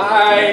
Hi.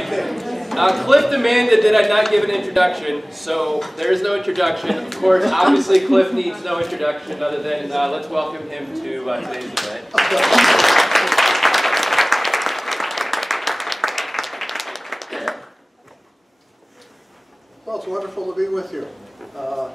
Uh, Cliff demanded that I not give an introduction, so there is no introduction. Of course, obviously Cliff needs no introduction other than uh, let's welcome him to uh, today's event. Well, it's wonderful to be with you uh,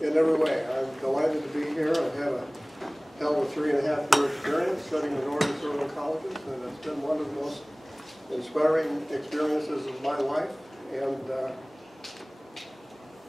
in every way. I'm delighted to be here. I've had a hell of a three and a half year experience studying in Northern Sterling colleges, and it's been one of the most inspiring experiences of my life. And uh,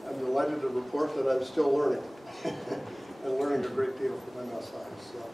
I'm delighted to report that I'm still learning and learning a great deal from MSI. So,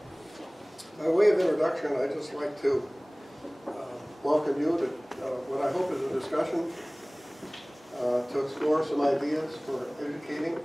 by way of introduction, I'd just like to uh, welcome you to uh, what I hope is a discussion uh, to explore some ideas for educating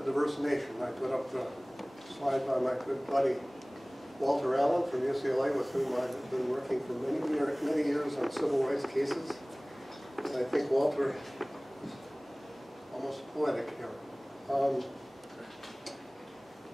a diverse nation. I put up the slide by my good buddy Walter Allen from UCLA, with whom I've been working for many, many years on civil rights cases. And I think Walter almost poetic here. Um,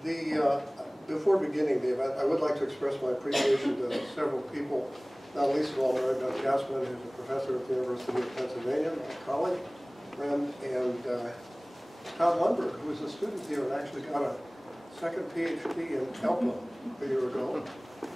the, uh, before beginning the event, I would like to express my appreciation to several people not least of all Mary Beth Gasman, who's a professor at the University of Pennsylvania, my colleague, friend, and uh, Todd Lundberg, who was a student here and actually got a second PhD in ELPA a year ago,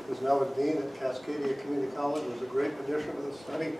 is now a dean at Cascadia Community College, was a great addition to the study,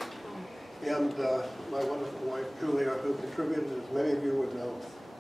and uh, my wonderful wife Julia, who contributed, as many of you would know,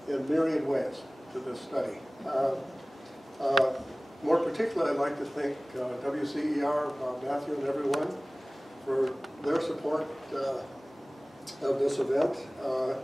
in myriad ways to this study. Uh, uh, more particularly, I'd like to thank uh, WCER, Bob Matthew, and everyone for their support uh, of this event. Uh,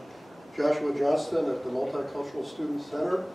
Joshua Johnston at the Multicultural Student Center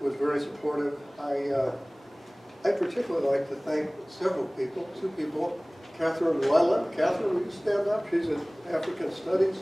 was very supportive. I, uh, I particularly like to thank several people, two people. Catherine Llewellyn. Catherine, will you stand up? She's in African Studies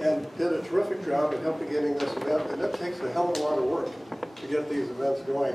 and did a terrific job in helping getting this event. And it takes a hell of a lot of work to get these events going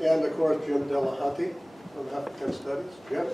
and of course Jim Delahunty from African Studies, Jim.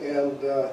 And uh,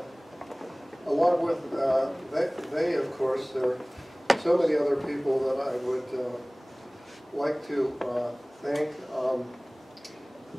along with, uh, they, they, of course, there are so many other people that I would uh, like to uh, thank. Um,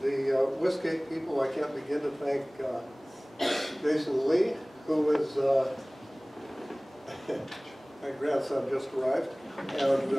the uh, WISCAPE people, I can't begin to thank uh, Jason Lee, who is, my grandson just arrived, and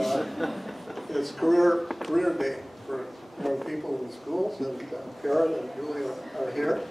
it's career, career day for young people in schools, and uh, Karen and Julia are here.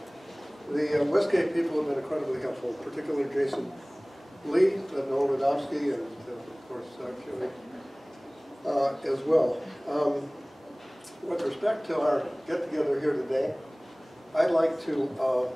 The uh, WISCAPE people have been incredibly helpful, particularly Jason Lee, and Noel Radomski, and uh, of course uh, Julie uh, as well. Um, with respect to our get-together here today, I'd like to, uh,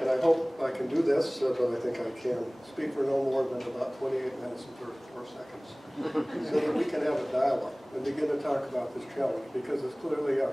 and I hope I can do this, uh, but I think I can, speak for no more than about 28 minutes and 34 seconds, so that we can have a dialogue and begin to talk about this challenge, because it's clearly a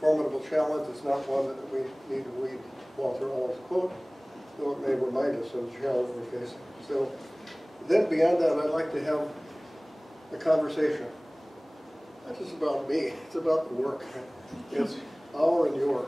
formidable challenge. It's not one that we need to read Walter Allen's quote, though it may remind us of the challenge we're facing. So then beyond that, I'd like to have a conversation. Not just about me, it's about the work. It's our and your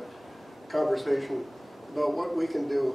conversation about what we can do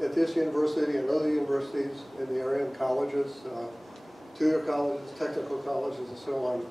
at this university and other universities in the area and colleges, uh, two-year colleges, technical colleges, and so on,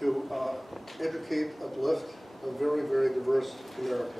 to uh, educate, uplift a very, very diverse America.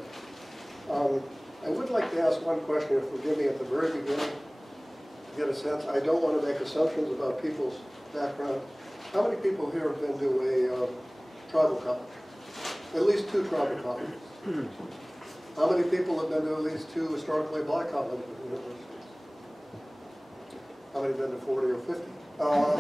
Um, I would like to ask one question, if forgive me, at the very beginning, to get a sense. I don't want to make assumptions about people's background. How many people here have been to a uh, tribal college? At least two tribal colleges. How many people have been to at least two historically black colleges and universities? How many have been to 40 or 50? Uh,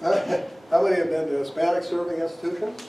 how many have been to Hispanic serving institutions?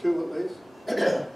Two at least.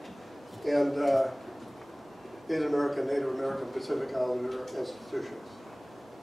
and uh, Asian American, Native American, Pacific Islander institutions.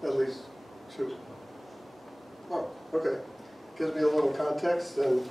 At least two. Oh, okay. Gives me a little context, and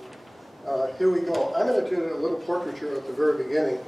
uh, here we go. I'm going to do a little portraiture at the very beginning.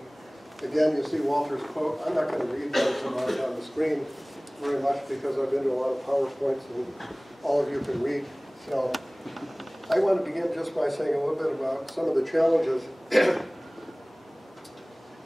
Again, you see Walter's quote. I'm not going to read much on the screen very much because I've been to a lot of PowerPoints and all of you can read. So I want to begin just by saying a little bit about some of the challenges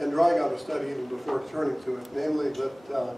in drawing out a study even before turning to it. Namely that uh,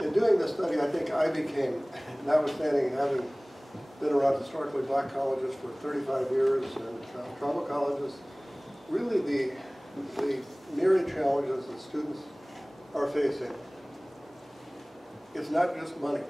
in doing this study, I think I became, notwithstanding having been around historically black colleges for 35 years and uh, tribal colleges, really the, the myriad challenges that students are facing. It's not just money.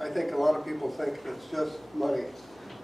I think a lot of people think it's just money.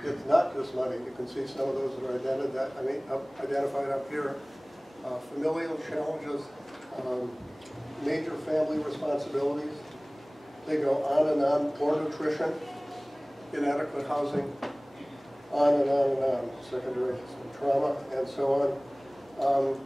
It's not just money. You can see some of those that are identified, I mean, up- identified up here. Uh, Familial challenges, um, major family responsibilities. They go on and on, poor nutrition, inadequate housing, on and on and on, secondary trauma, and so on. Um,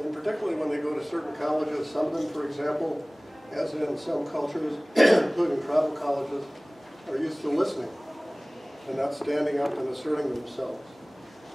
And particularly when they go to certain colleges, some of them, for example, as in some cultures, including tribal colleges, are used to listening and not standing up and asserting themselves.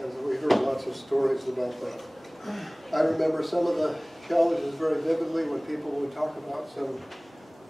And we heard lots of stories about that. I remember some of the challenges very vividly when people would talk about some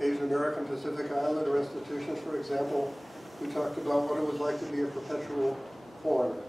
Asian American Pacific Islander institutions, for example, who talked about what it was like to be a perpetual foreigner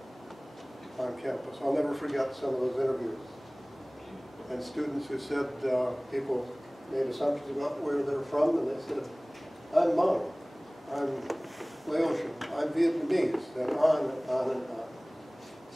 on campus. I'll never forget some of those interviews. And students who said, uh, people made assumptions about where they're from, and they said, I'm Hmong, I'm Laotian, I'm Vietnamese, and on and on and on.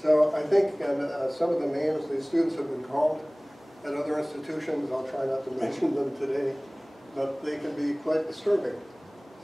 So I think, and uh, some of the names these students have been called at other institutions, I'll try not to mention them today, but they can be quite disturbing.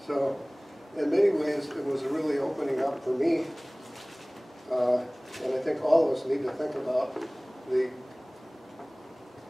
So in many ways, it was really opening up for me, uh, and I think all of us need to think about the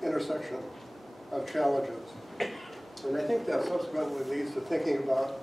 intersection of challenges. And I think that subsequently leads to thinking about,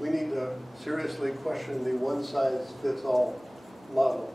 we need to seriously question the one-size-fits-all model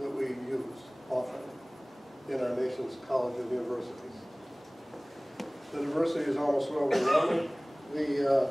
that we use often in our nation's college and universities. The diversity is almost overwhelming. The, uh,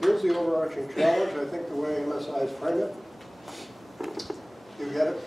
here's the overarching challenge, I think the way MSIs frame it. You get it?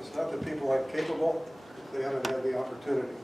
It's not that people aren't capable, they haven't had the opportunity.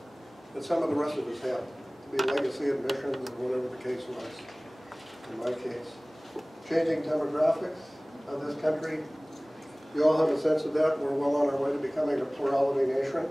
But some of the rest of us have, to be legacy admissions or whatever the case was, in my case. Changing demographics of this country, you all have a sense of that, we're well on our way to becoming a plurality nation.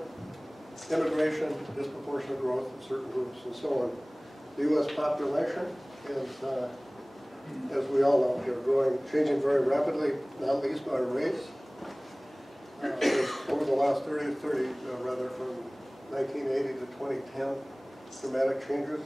Immigration, disproportionate growth of certain groups and so on. The US population is, uh, as we all know here, growing, changing very rapidly, not least by race. Uh, Over the last 30, 30, uh, rather, from 1980 to 2010, dramatic changes.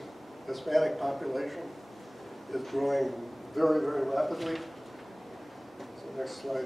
Hispanic population is growing very, very rapidly. So next slide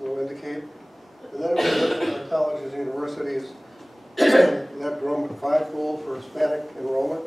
will indicate. And then we look at colleges and universities, that grown fivefold for Hispanic enrollment.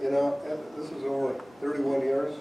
You know, this is over 31 years.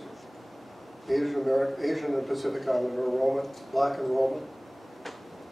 Asian American, Asian and Pacific Islander enrollment, black enrollment,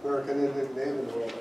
American Indian Native enrollment.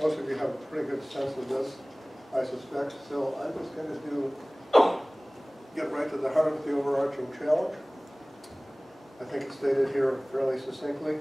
Most of you have a pretty good sense of this, I suspect, so I'm just going to do, get right to the heart of the overarching challenge. I think it's stated here fairly succinctly,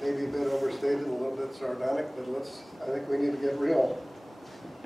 maybe a bit overstated, a little bit sardonic, but let's, I think we need to get real.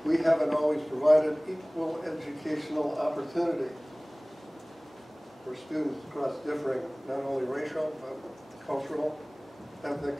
We haven't always provided equal educational opportunity for students across differing, not only racial, but cultural, ethnic,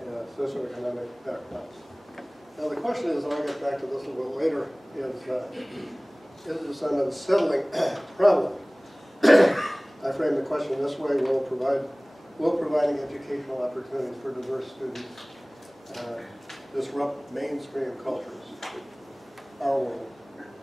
and socioeconomic backgrounds. Now, the question is, and I'll get back to this a little later, is, uh, is this an unsettling problem? I frame the question this way, will provide, will providing educational opportunities for diverse students uh, disrupt mainstream cultures, our world,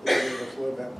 live in?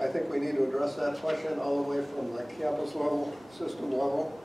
I think we need to address that question all the way from the campus level, system level,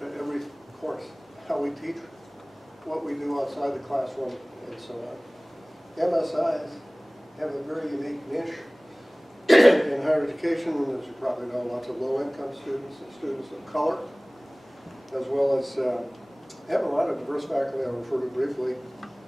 to every course, how we teach, what we do outside the classroom, and so on. MSIs have a very unique niche in higher education, as you probably know, lots of low-income students and students of color, as well as uh, have a lot of diverse faculty I'll refer to briefly.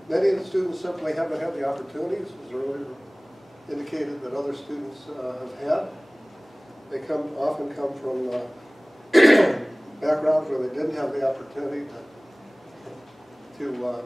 Many of the students simply haven't had the opportunities, as earlier indicated, that other students uh, have had. They come, often come from uh, backgrounds where they didn't have the opportunity to, to uh,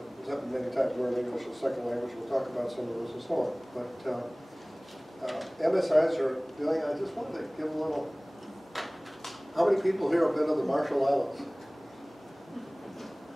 many times learn English as second language. We'll talk about some of those and so on. But uh, uh, MSIs are doing, I just wanted to give a little, how many people here have been to the Marshall Islands?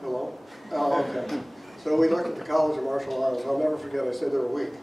Hello? Oh, okay. So we looked at the College of Marshall Islands. I'll never forget, I stayed there a week.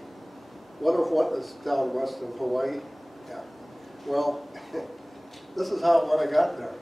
What if what is down west in Hawaii? Yeah. Well, this is how, when I got there.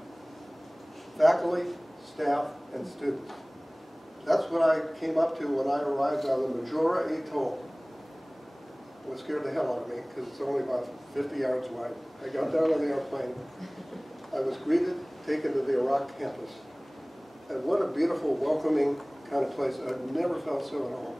Faculty, staff, and students. That's what I came up to when I arrived on the Majuro Atoll It scared the hell out of me because it's only about 50 yards wide. I got down on the airplane. I was greeted, taken to the Iraq campus. And what a beautiful, welcoming kind of place. I've never felt so at home.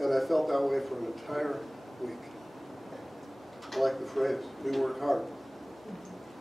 And I felt that way for an entire week. I like the phrase, we work hard.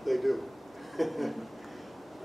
They do.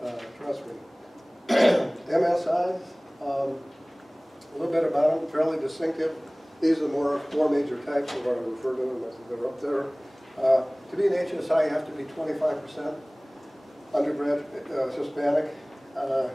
Uh, Trust me. MSIs, um, a little bit about them, fairly distinctive. These are the more, four major types of what I refer to them as they're up there. Uh, To be an HSI, you have to be 25% undergrad uh, Hispanic. Uh,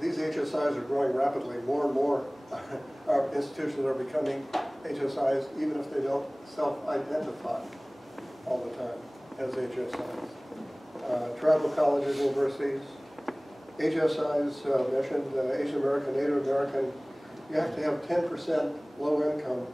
These HSIs are growing rapidly. More and more our institutions are becoming HSIs, even if they don't self-identify all the time as HSIs. Uh, Tribal colleges, universities, HSIs uh, mentioned, uh, Asian American, Native American, you have to have 10% low income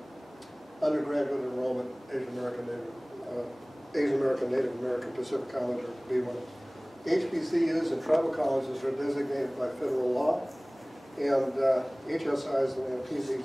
undergraduate enrollment, Asian American, Native, uh, Asian American, Native American, Pacific College or B1. HBCUs and tribal colleges are designated by federal law, and uh, HSIs and PZs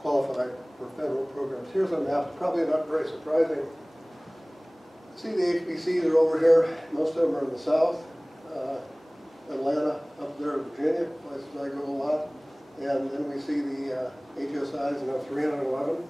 qualify for federal programs. Here's a map, probably not very surprising. See the HBCs are over here, most of them are in the south. Uh, Atlanta, up there, in Virginia, places I go a lot. And then we see the uh, HSIs, know, 311,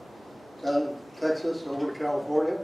down to Texas, over to California.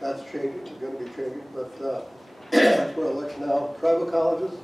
That's changing, it's gonna be changing, but uh, that's where it looks now. Tribal colleges,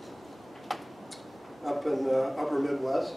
up in the upper Midwest.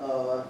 Uh,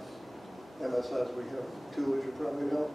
MSIs, we have two, as you probably know,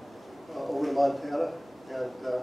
uh, over in Montana, and, uh,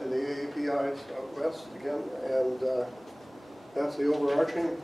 and the AAPIs out west again, and uh, that's the overarching.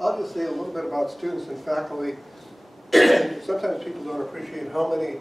I'll just say a little bit about students and faculty. Sometimes people don't appreciate how many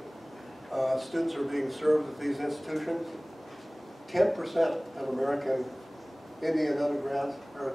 uh, students are being served at these institutions. Ten percent of American Indian undergrads are.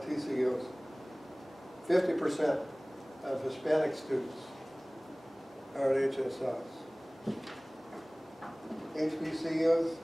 Fifty percent of Hispanic students are at HSIs. HBCUs,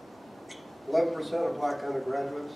eleven percent of black undergraduates,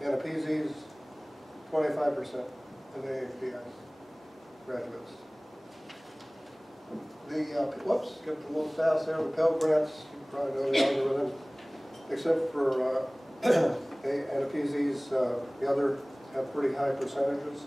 and a PZs, twenty-five percent of AAPIs graduates. The, uh, whoops, skipped a little fast there, the Pell Grants, you probably know the algorithm, except for uh, A- NPZs, uh, the other have pretty high percentages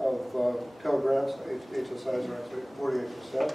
of uh, Pell Grants, HSIs are actually forty-eight percent.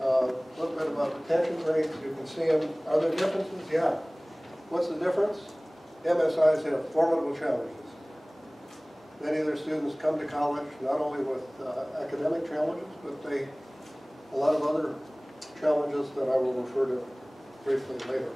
A little bit about retention rates, you can see them, are there differences? Yeah. What's the difference? MSIs have formidable challenges. Many of their students come to college not only with uh, academic challenges, but they, a lot of other challenges that I will refer to briefly later.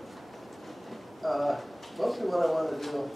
Mostly what I want to do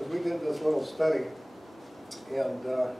is we did this little study and uh,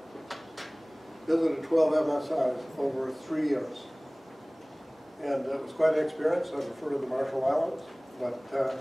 visited 12 MSIs over three years. And it was quite an experience. I refer to the Marshall Islands, but uh,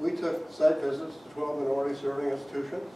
we took site visits to 12 minority serving institutions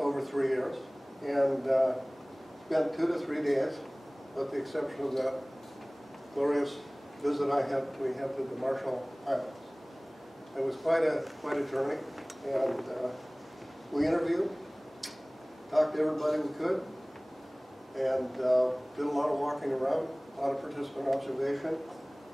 over three years and uh, spent two to three days, with the exception of that glorious visit I had, we had to the Marshall Islands. It was quite a, quite a journey and uh, we interviewed, talked to everybody we could, and uh, did a lot of walking around, a lot of participant observation,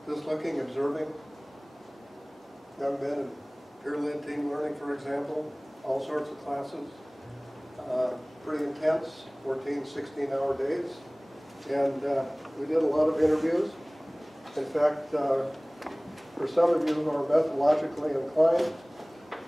just looking, observing. Young men in peer led team learning, for example, all sorts of classes. Uh, Pretty intense, 14, 16 hour days. And uh, we did a lot of interviews. In fact, uh, for some of you who are methodologically inclined,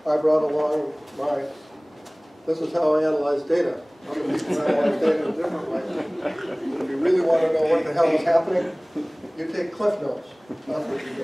I brought along my, this is how I analyze data. Other people analyze data a different. If you really want to know what the hell is happening, you take cliff notes. That's what you do.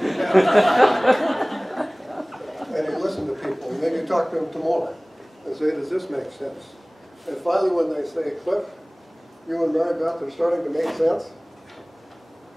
And you listen to people, and then you talk to them tomorrow and say, does this make sense? And finally, when they say, Cliff, you and Mary Beth are starting to make sense,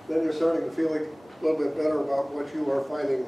then you're starting to feel a little bit better about what you are finding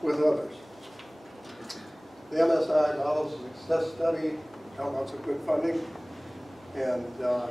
with others. The MSI Models Success Study, how lots of good funding, and uh,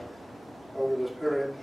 over this period,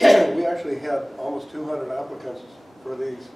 we actually had almost 200 applicants for these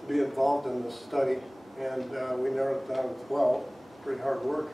to be involved in this study, and uh, we narrowed it down to 12. Pretty hard work,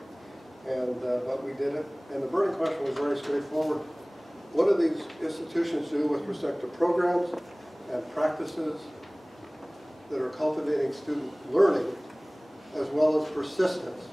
and uh, but we did it. And the burning question was very straightforward. What do these institutions do with respect to programs and practices that are cultivating student learning as well as persistence.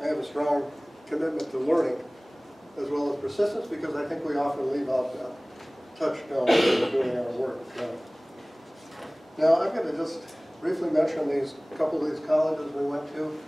I have a strong commitment to learning as well as persistence because I think we often leave out that touchstone we're doing our work. Uh, Now, I'm going to just briefly mention these, a couple of these colleges we went to.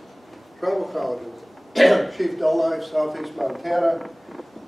Tribal colleges, Chief Del Southeast Montana,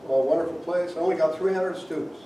a wonderful place, only got 300 students.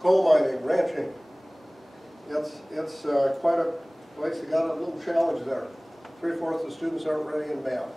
Coal mining, ranching. It's, it's uh, quite a place, they got a little challenge there. Three-fourths of the students aren't ready in math.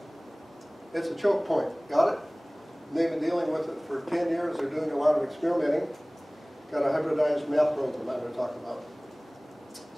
It's a choke point, got it? And They've been dealing with it for 10 years, they're doing a lot of experimenting. Got a hybridized math program I'm going to talk about.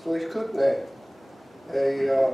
Salish Kootenai, a, uh,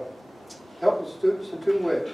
helping students in two ways.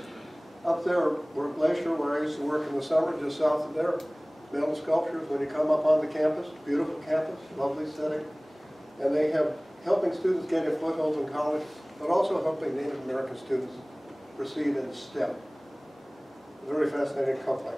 Up there, where Glacier, where I used to work in the summer, just south of there, metal sculptures, when you come up on the campus, beautiful campus, lovely setting. And they have, helping students get a foothold in college, but also helping Native American students proceed in STEM. Very fascinating coupling.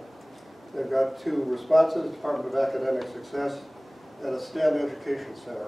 They've got two responses, Department of Academic Success and a STEM Education Center.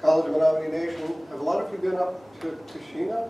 College of Menominee Nation, have a lot of you been up to Keshena?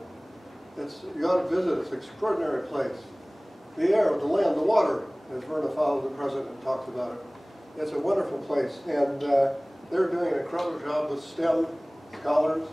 It's, you ought to visit, it's an extraordinary place. The air, the land, the water, as Verna Fowler, the president, talked about it. It's a wonderful place, and uh, they're doing an incredible job with STEM scholars,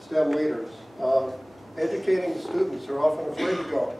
STEM leaders. Uh, Educating students are often afraid to go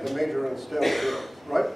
and major in STEM fields, right?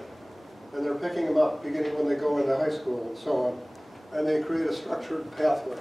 And they're picking them up beginning when they go into high school and so on. And they create a structured pathway.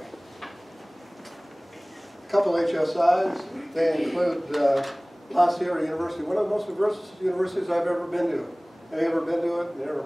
A couple HSIs, they include uh, La Sierra University, one of the most diverse universities I've ever been to. Have you ever been to it? Never.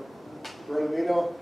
Bernardino,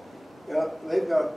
yeah, they've got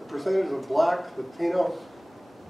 a percentage of black, Latino,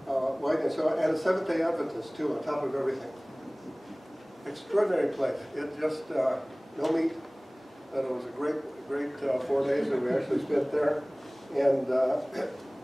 uh, and so, and a Seventh-day Adventist too, on top of everything. Extraordinary place. It just, uh, no meat, but it was a great, great uh, four days that we actually spent there. And uh,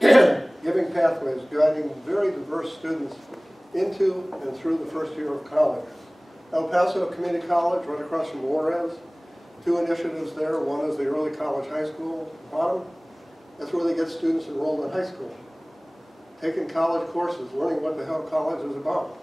giving pathways, guiding very diverse students into and through the first year of college. El Paso Community College, right across from Juarez, two initiatives there. One is the early college high school bottom. That's where they get students enrolled in high school, taking college courses, learning what the hell college is about.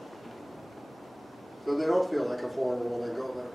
So they don't feel like a foreigner when they go there.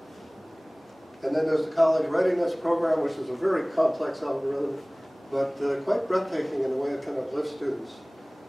And then there's the college readiness program, which is a very complex algorithm, but uh, quite breathtaking in the way it can uplift students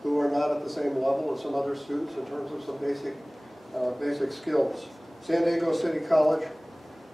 who are not at the same level as some other students in terms of some basic, uh, basic skills. San Diego City College,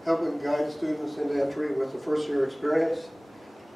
helping guide students into entry with the first year experience.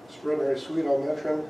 Extraordinary suite I'll mention.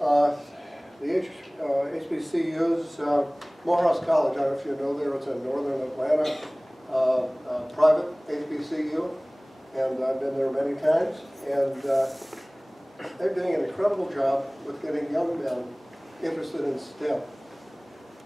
Uh, the H, uh, HBCUs, uh, Morehouse College, I don't know if you know there, it's in northern Atlanta, uh, uh, private HBCU, and I've been there many times, and uh, they're doing an incredible job with getting young men interested in STEM,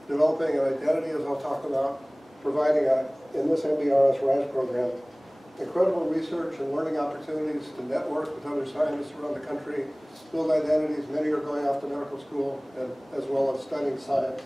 developing an identity, as I'll talk about, providing a, in this MBRS RISE program, incredible research and learning opportunities to network with other scientists around the country, build identities, many are going off to medical school, and, as well as studying science,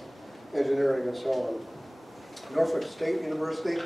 engineering, and so on. Norfolk State University,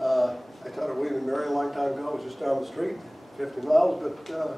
uh, I taught at William and Mary a long time ago, it was just down the street, 50 miles, but uh,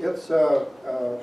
it's uh, uh,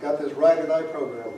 got this Ride and I program.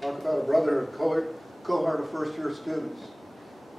Talk about a brother cohort of first-year students.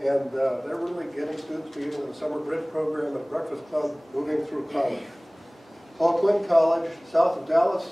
And uh, they're really getting students beginning the summer bridge program at Breakfast Club, moving through college. Paul Quinn College, south of Dallas,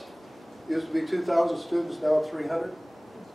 used to be 2,000 students, now 300.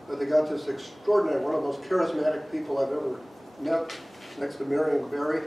But they got this extraordinary, one of the most charismatic people I've ever met, next to Marion Barry,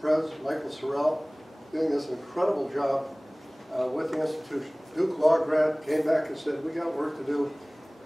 Prez, Michael Sorrell, doing this incredible job uh, with the institution. Duke Law grad came back and said, we got work to do,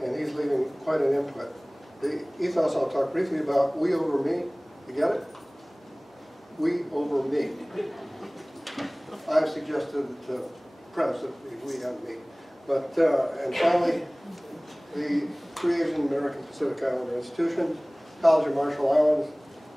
and he's leaving quite an input. The ethos I'll talk briefly about, we over me, you get it? We over me. I've suggested to Prez that we- and me. But, uh, and finally, the Free Asian American Pacific Islander Institution, College of Marshall Islands,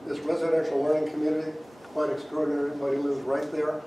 this residential learning community, quite extraordinary, everybody lives right there.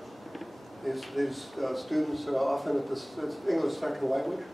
These, these uh, students are often at this, English second language.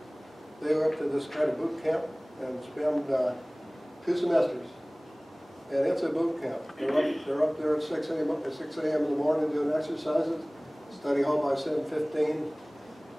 They up to this kind of boot camp and spend uh, two semesters. And it's a boot camp. They're up, they're up there at six AM, at six AM in the morning doing exercises, study hall by seven fifteen,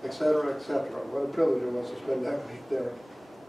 et cetera, et cetera. What a privilege it was to spend that week there.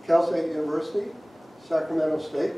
Cal State University, Sacramento State,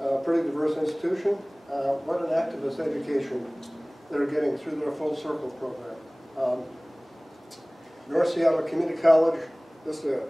uh, pretty diverse institution. Uh, What an activist education they're getting through their Full Circle program. Um, North Seattle Community College, just a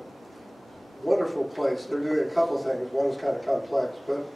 wonderful place. They're doing a couple things. One is kind of complex, but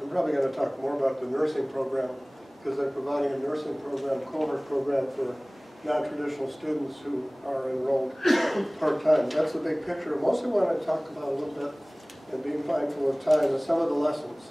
I'm probably going to talk more about the nursing program because they're providing a nursing program, cohort program for non-traditional students who are enrolled part-time. That's the big picture. Mostly what I talk about a little bit and being mindful of time is some of the lessons.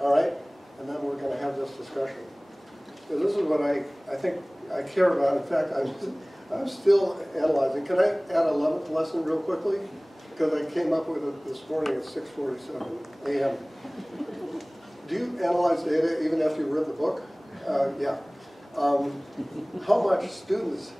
All right? And then we're going to have this discussion. So this is what I, I think I care about. In fact, I'm, I'm still analyzing. Can I add a 11th lesson real quickly? Because I came up with it this morning at 6:47 a.m. Do you analyze data even after you read the book? Uh, yeah. Um, how much students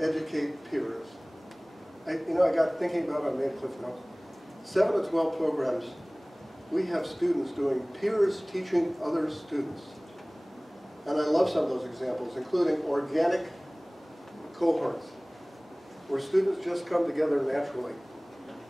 educate peers? I, you know, I got thinking about it, I made cliff notes. Seven to 12 programs, we have students doing peers teaching other students. And I love some of those examples, including organic cohorts, where students just come together naturally.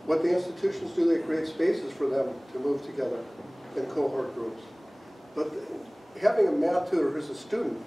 What the institutions do, they create spaces for them to move together in cohort groups. But having a math tutor who's a student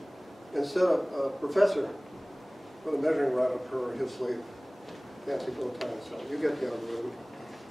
instead of a professor with a measuring rod up her or his sleeve, fancy bow tie, so you get the algorithm.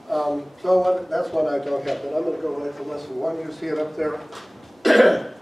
Um, so what, that's one I don't have, but I'm going to go right to lesson one. You see it up there.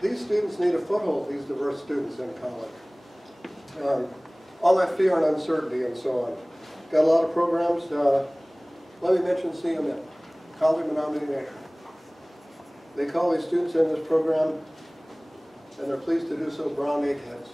these students need a foothold, these diverse students in college. Um, all that fear and uncertainty and so on. Got a lot of programs. Uh, let me mention CMN, College Menominee They call these students in this program, and they're pleased to do so, brown eggheads.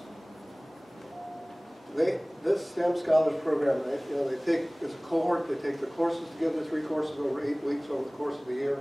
They, this STEM Scholars Program, they, you know, they take, it's a cohort, they take the courses together, three courses over eight weeks over the course of the year.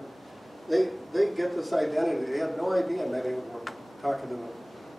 They, they get this identity. They had no idea, many of them were talking to them,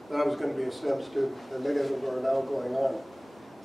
that I was going to be a STEM student, and many of them are now going on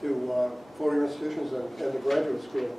to uh, four-year institutions and, and to graduate school.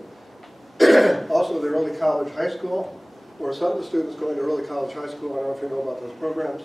also, the early college high school, where some of the students going to early college high school, I don't know if you know about those programs,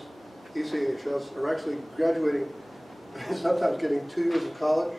ECHS, are actually graduating, sometimes getting two years of college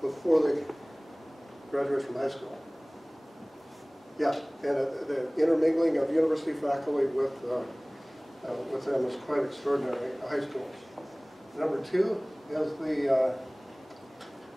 before they graduate from high school. Yeah, and uh, the intermingling of university faculty with, uh, uh, with them is quite extraordinary, high schools. Number two is the, uh,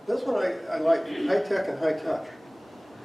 this one I, I like, high tech and high touch.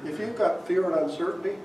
If you've got fear and uncertainty,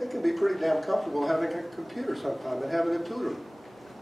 it can be pretty damn comfortable having a computer sometime and having a tutor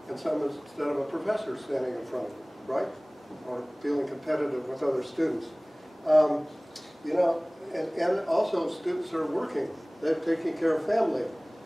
and some instead of a professor standing in front of you, right? Or feeling competitive with other students. Um, you know, and, and also students are working. They're taking care of family.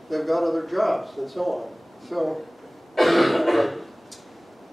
They've got other jobs and so on. So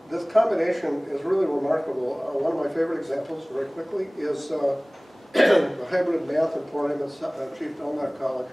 this combination is really remarkable. Uh, one of my favorite examples, very quickly, is uh, the hybrid math program at uh, Chief Dull Knife College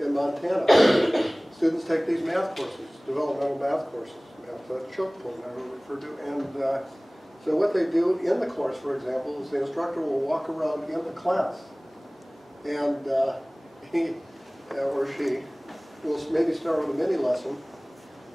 in Montana. Students take these math courses, developmental math courses, math uh, choke point, I refer to. And uh, so what they do in the course, for example, is the instructor will walk around in the class and uh, he uh, or she will maybe start with a mini lesson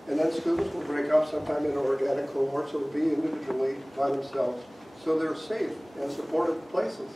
and then students will break up sometime in organic cohorts or be individually by themselves. So they're safe and supported places,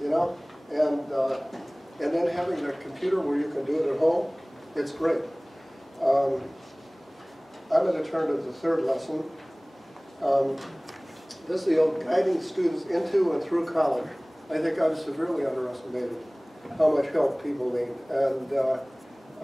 you know? And, uh, and then having a computer where you can do it at home, it's great. Um, I'm going to turn to the third lesson. Um, this is the old guiding students into and through college. I think I've severely underestimated how much help people need. And uh,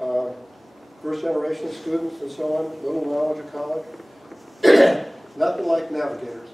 uh, first generation students and so on, little knowledge of college. Nothing like navigators.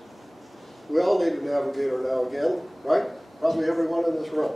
We all need a navigator now again, right? Probably everyone in this room.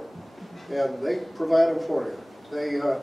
And they provide them for you. They, uh,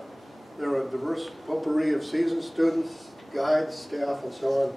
they're a diverse potpourri of seasoned students, guides, staff, and so on.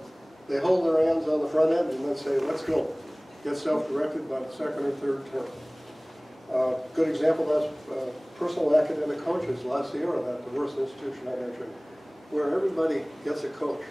They hold their hands on the front end and then say, let's go. Get self-directed by the second or third term. Uh, good example, that's uh, personal academic coaches, La Sierra, that diverse institution I mentioned, where everybody gets a coach.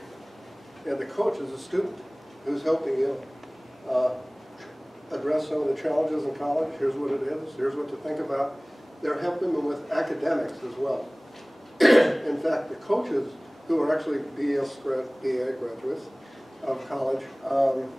And the coach is a student who's helping you uh, address some of the challenges in college. Here's what it is, here's what to think about. They're helping them with academics as well. in fact, the coaches who are actually BS, BA graduates of college um,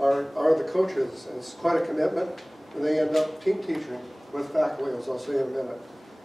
are, are the coaches. And it's quite a commitment. and they end up team teaching with faculty, as I'll say in a minute.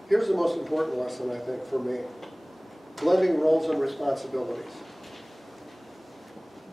Here's the most important lesson, I think, for me. Blending roles and responsibilities.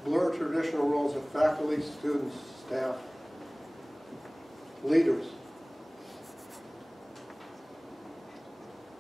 Blur traditional roles of faculty, students, staff, leaders.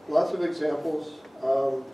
Lots of examples. Um,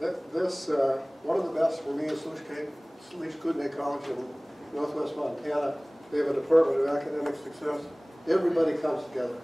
th- This, uh, one of the best for me is Salish Kootenai College in northwest Montana. They have a Department of Academic Success. Everybody comes together.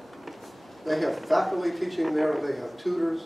They have faculty teaching there, they have tutors,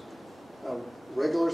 um, regular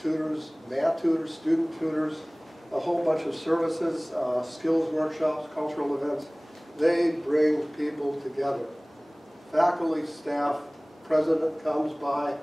tutors, math tutors, student tutors, a whole bunch of services, uh, skills workshops, cultural events. They bring people together. Faculty, staff, president comes by,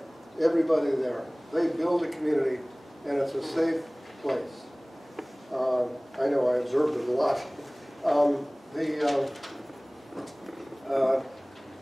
everybody there. They build a community, and it's a safe place. Uh, I know, I observed it a lot. Um, The, uh, uh,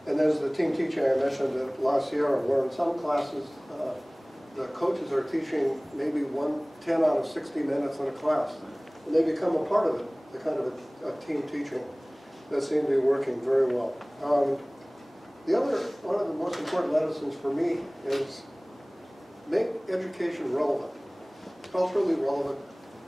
and there's the team teaching I mentioned at La Sierra, where in some classes, the coaches are teaching maybe one, 10 out of 60 minutes in a class. And they become a part of it, the kind of a, a team teaching that seems to be working very well. Um, The other, one of the most important lessons for me is make education relevant, culturally relevant,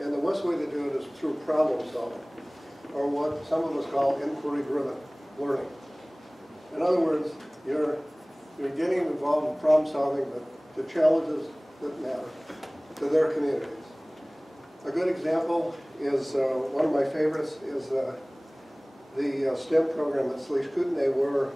and the best way to do it is through problem solving, or what some of us call inquiry-driven learning. In other words, you're, you're getting involved in problem solving, but the challenges that matter to their communities. A good example is, uh, one of my favorites is uh, the uh, STEM program at Salish Kootenai where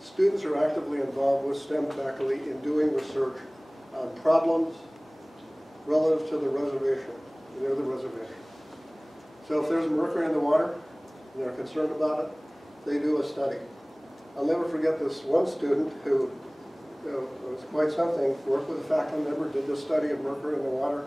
students are actively involved with STEM faculty in doing research on problems relative to the reservation, near the reservation. So if there's mercury in the water, and they're concerned about it, they do a study. I'll never forget this one student who uh, was quite something, worked with a faculty member, did this study of mercury in the water.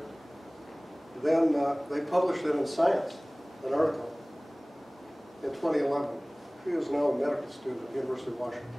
Then uh, they published it in Science, an article, in 2011. She is now a medical student at the University of Washington.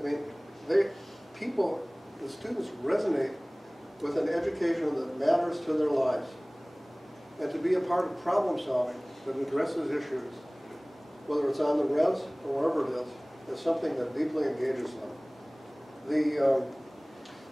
I mean, they, people, the students resonate with an education that matters to their lives. And to be a part of problem solving that addresses issues, whether it's on the res or wherever it is, is something that deeply engages them. The, um,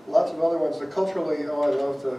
lots of other ones, the culturally, oh, I love the,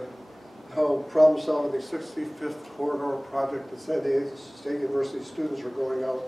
how problem solving, the 65th corridor project at San Diego State University students are going out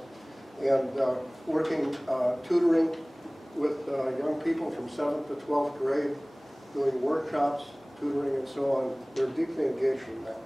and uh, working, uh, tutoring with uh, young people from 7th to 12th grade, doing workshops, tutoring and so on. They're deeply engaged in that.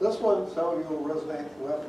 This one, some of you will resonate with.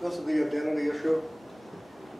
This is the identity issue.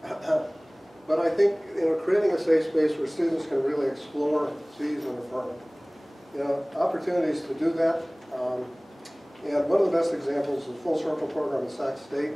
But I think, you know, creating a safe space where students can really explore, seize, and affirm. You know, opportunities to do that. Um, And one of the best examples is the Full Circle program at Sac State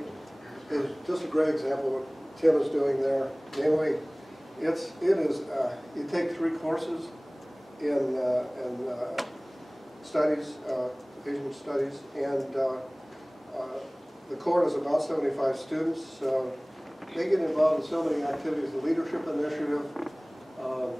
is just a great example of what Tim is doing there. Namely, it's, it is, uh, you take three courses in, uh, in uh, studies, uh, Asian studies, and uh, uh, the cohort is about 75 students. They get involved in so many activities, the leadership initiative. um,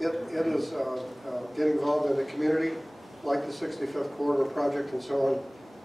It, it is uh, uh, getting involved in the community, like the 65th Corridor Project and so on.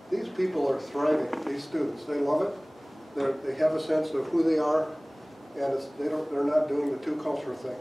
These people are thriving, these students. They love it. They're, they have a sense of who they are, and they don't, they're not doing the two-culture thing.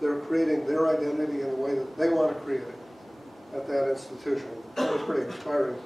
They're creating their identity in the way that they want to create it at that institution. It was pretty inspiring.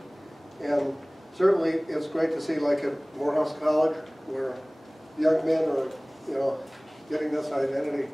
And certainly, it's great to see, like at Morehouse College, where young men are, you know, getting this identity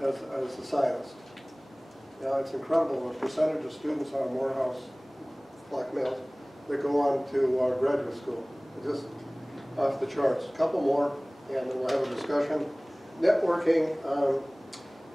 as, as a scientist. Know, it's incredible, the percentage of students on Morehouse, black males, that go on to uh, graduate school. Just off the charts. A Couple more, and then we'll have a discussion. Networking, um,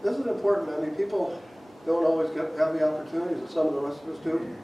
this is important. I mean, people don't always get, have the opportunities that some of the rest of us do.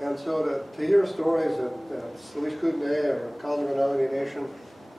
And so to, to hear stories at, at Salish Kootenai or College of Menominee Nation,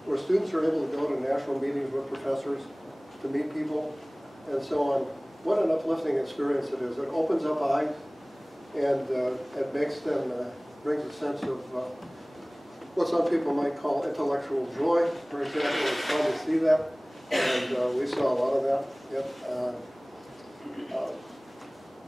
where students are able to go to national meetings with professors, to meet people, and so on, what an uplifting experience it is. It opens up eyes, and uh, it makes them, uh, brings a sense of uh, what some people might call intellectual joy. For example, it's fun to see that, and uh, we saw a lot of that. Yep. Uh, uh,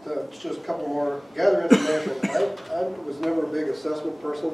to- Just a couple more, gather information. I, I was never a big assessment person.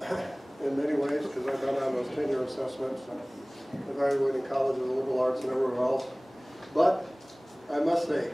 in many ways, because I've done on tenure assessments, and evaluating colleges, of liberal arts, and everywhere else. But I must say,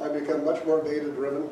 I've become much more data-driven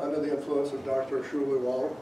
under the influence of Dr. Shuli Wong.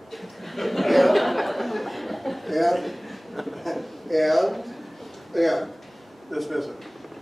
And, and, and this visit,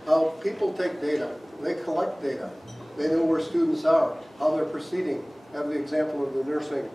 how people take data, they collect data, they know where students are, how they're proceeding. I have the example of the nursing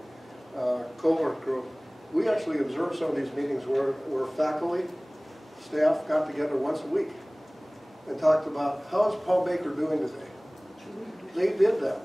uh, cohort group. We actually observed some of these meetings where, where faculty, staff got together once a week and talked about, how is Paul Baker doing today? They did that.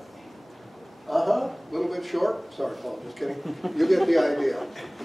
Uh-huh, a little bit short, sorry, Paul, just kidding. You get the idea.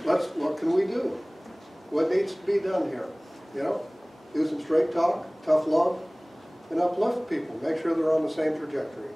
Let's, what can we do? What needs to be done here? You know, do some straight talk, tough love, and uplift people, make sure they're on the same trajectory,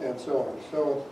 and so on. So,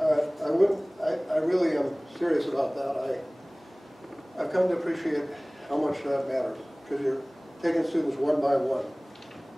uh, I wouldn't, I, I really am serious about that. I, I've come to appreciate how much that matters, because you're taking students one by one.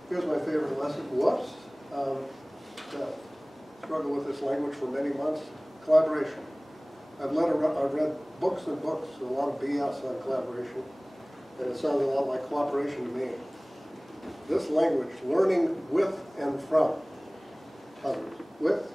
Here's my favorite lesson, whoops. Um, uh, with this language for many months, collaboration. I've led, a- I've read books and books, a lot of BS on collaboration, and it sounds a lot like cooperation to me. This language, learning with and from others, with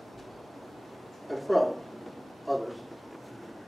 and from others.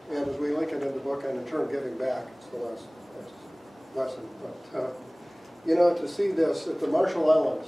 And as we link it in the book, and in turn giving back, it's the last, last lesson. But, uh, you know, to see this at the Marshall Islands,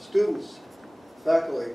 students, faculty,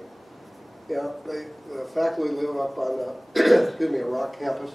yeah, they, the faculty live up on, uh, excuse me, Arrak campus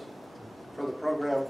for the program.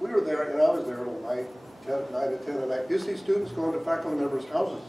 We were there, and I was there till night, at night to ten at night. You see students going to faculty members' houses.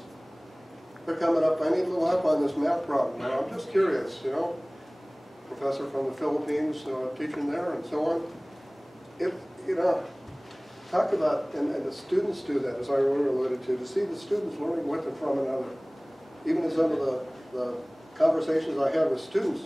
They're coming up, I need a little help on this math problem, and I'm just curious, you know? Professor from the Philippines, uh, teaching there and so on. It, you know, talk about, and, and the students do that, as I earlier alluded to, to see the students learning with and from another. Even in some of the, the conversations I had with students,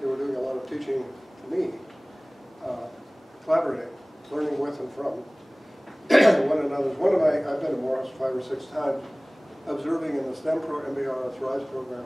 they were doing a lot of teaching to me, uh, collaborating, learning with and from one another. One of my, I've been to Morehouse five or six times, observing in the STEM pro, MBRS RISE program,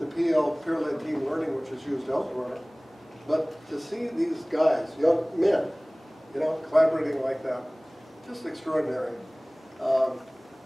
the PL, peer-led team learning, which is used elsewhere. But to see these guys, young men, you know, collaborating like that, just extraordinary. Um,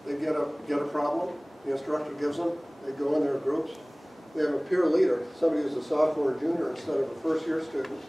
They get a, get a problem, the instructor gives them, they go in their groups, they have a peer leader, somebody who's a sophomore or junior instead of a first-year student.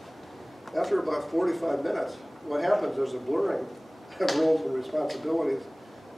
After about 45 minutes, what happens is a blurring of roles and responsibilities,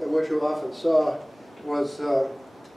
and what you often saw was uh,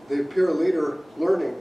the peer leader learning,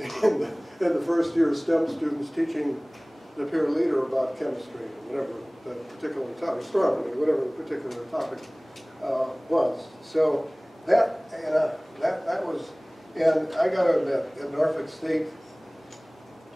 and the, and the first-year STEM students teaching the peer leader about chemistry, or whatever the particular topic, astronomy, whatever the particular topic uh, was. So that, and, uh, that, that was, and I gotta admit, at Norfolk State,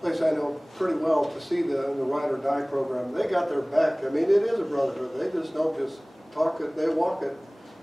place I know pretty well, to see the, the ride or die program, they got their back. I mean, it is a brotherhood. They just don't just talk it, they walk it.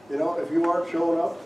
You know, if you aren't showing up,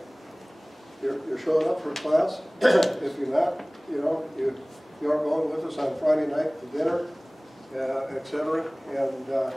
you're, you're showing up for class. If you're not, you know, you, you are going with us on Friday night to dinner, uh, et cetera. And, uh,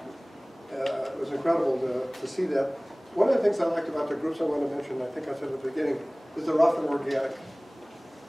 uh, it was incredible to, to see that. One of the things I liked about the groups I want to mention, I think I said at the beginning, is they're often organic.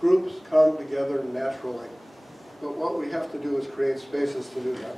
Groups come together naturally. But what we have to do is create spaces to do that.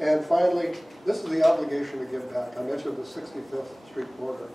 And finally, this is the obligation to give back. I mentioned the 65th Street corridor.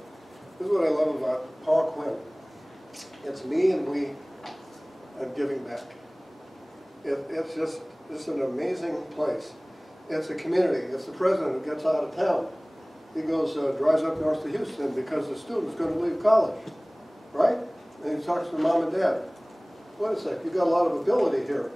This is what I love about Paul Quinn. It's me and we and giving back. It, it's just, it's an amazing place. It's a community. It's the president who gets out of town. He goes, uh, drives up north to Houston because the student's going to leave college, right? And he talks to mom and dad. Wait a sec, you've got a lot of ability here.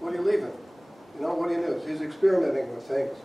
What are you leaving? You know, what do you do? He's experimenting with things.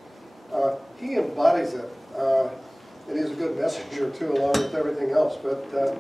Uh, he embodies it, uh, and he's a good messenger too, along with everything else. But, uh,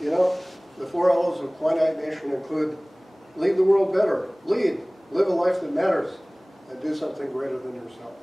you know, the four L's of Quinnite Nation include leave the world better, lead, live a life that matters, and do something greater than yourself.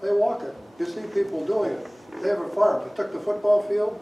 They walk it. You see people doing it. They have a farm. They took the football field,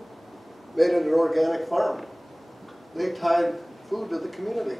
made it an organic farm. They tied food to the community.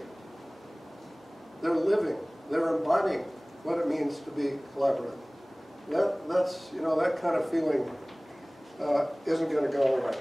They're living, they're embodying what it means to be collaborative. That, that's, you know, that kind of feeling uh, isn't going to go away.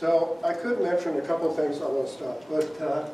So I could mention a couple of things on this stuff, but uh,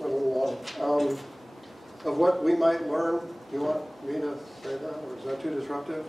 a little long. Um, of what we might learn, do you want me to say that, or is that too disruptive?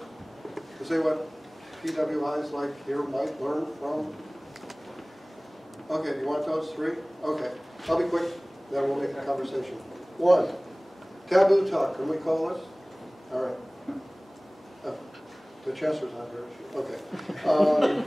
To say what PWIs like here might learn from? Okay, do you want those three? Okay, I'll be quick, then we'll make a conversation. One, taboo talk, can we call this? All right. Oh, The chancellor's not here? Okay. Um,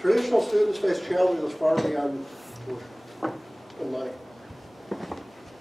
Traditional students face challenges far beyond tuition money.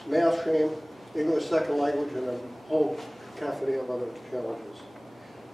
Math, shame, English second language, and a whole cacophony of other challenges.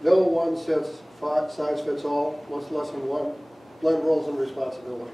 No one size fits all. What's lesson one? Blend roles and responsibilities.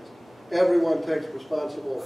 Everyone takes responsible,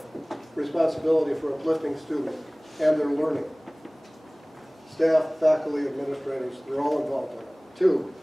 responsibility for uplifting students and their learning. Staff, faculty, administrators, they're all involved in it. Two,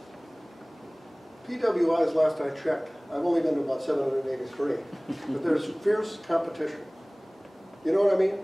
PWIs, last I checked, I've only been to about 783, but there's fierce competition. You know what I mean?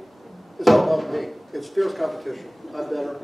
It's all about me. It's fierce competition. I'm better.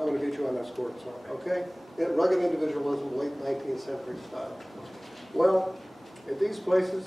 I'm gonna beat you on that score, so, okay? Yeah, Rugged individualism, late nineteenth century style. Well, at these places,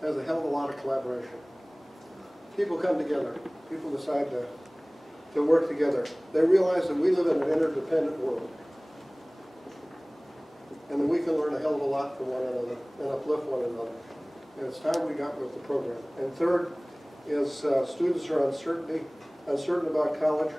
there's a hell of a lot of collaboration. People come together, people decide to, to work together. They realize that we live in an interdependent world. And we can learn a hell of a lot from one another and uplift one another. And it's time we got with the program. And third is uh, students are uncertainty, uncertain about college.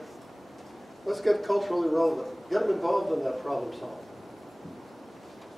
Let's get culturally relevant. Get them involved in that problem solving.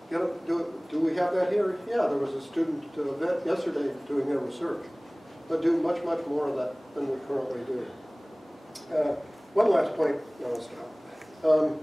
Get them, do, do we have that here? Yeah, there was a student uh, vet yesterday doing their research. But do much, much more of that than we currently do. Uh, One last point, no, stop. Um,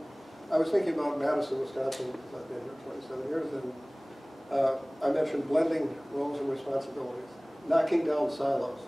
I was thinking about Madison, Wisconsin, because I've been here 27 years, and uh, I mentioned blending roles and responsibilities, knocking down silos.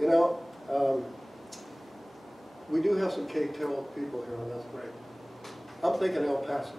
You know, um, we do have some K-12 people here, and that's great. I'm thinking El Paso.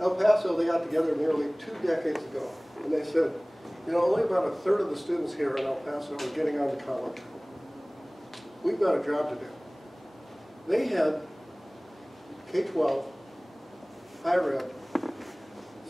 El Paso, they got together nearly two decades ago, and they said, you know, only about a third of the students here in El Paso are getting on to college. We've got a job to do. They had K-12, higher ed,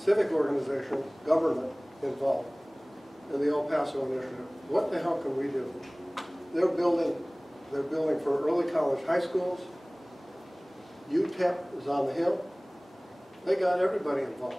civic organization, government involved in the El Paso initiative. What the hell can we do? They're building, they're building for early college high schools. UTEP is on the hill. They got everybody involved.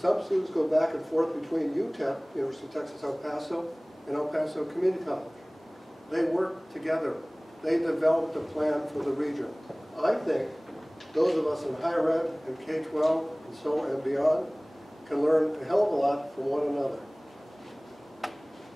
Some students go back and forth between UTEP, University of Texas El Paso, and El Paso Community College. They work together. They developed a plan for the region. I think those of us in higher ed and K-12 and so and beyond can learn a hell of a lot from one another.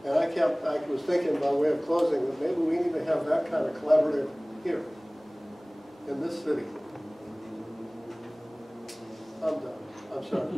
And I kept, I was thinking by way of closing that maybe we need to have that kind of collaborative here in this city. I'm done. I'm sorry.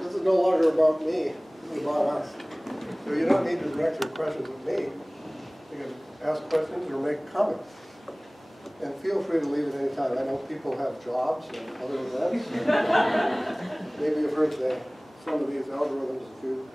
This is no longer about me, is about us. So you don't need to direct your questions at me. You can ask questions or make comments. And feel free to leave at any time. I know people have jobs and other events. Maybe you've heard the, some of these algorithms few,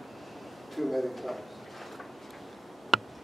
too many times.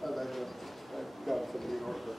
I, got from New Yorker.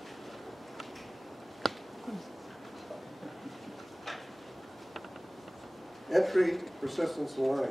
Entry, persistence, learning.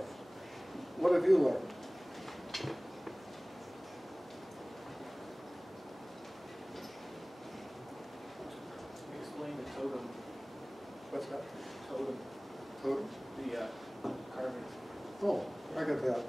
What have you learned? Explain the totem, What's that? totem, Totem? the uh, carving. Oh, I got that.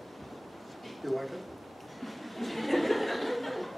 You like it?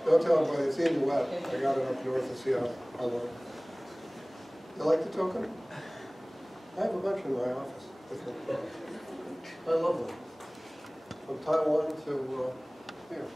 Don't tell anybody, it's in the web. I got it up north to see how I love it. You like the token? I have a bunch in my office. I love them. From Taiwan to, uh, here.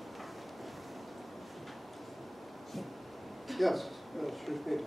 Yes, yes, shoot me.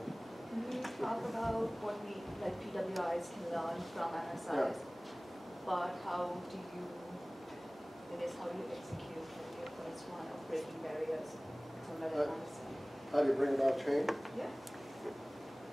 Can we talk about what we, PWIs can learn from MSIs? But how do you, it is how you execute like your first one of breaking barriers from Uh. How do you bring about change? Yeah,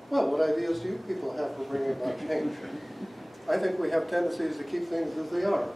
Well, what ideas do you people have for bringing about change? I think we have tendencies to keep things as they are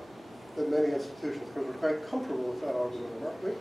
in many institutions because we're quite comfortable with that algorithm, aren't we?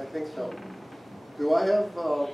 I think so. Do I have uh,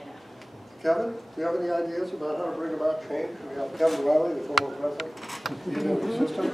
Kevin, do you have any ideas about how to bring about change? We have Kevin Reilly, the former president, you know the system.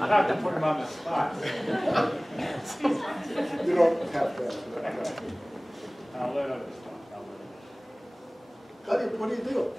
I have to put him on the spot. You don't have to answer that. I'll let others talk. I'll let How do you, what do you do?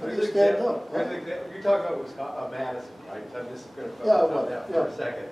How do you stand exam- up? there's exam- You're talking about Wisconsin, uh, Madison, right? So I'm just gonna Yeah, focus well, on that for yeah. a second.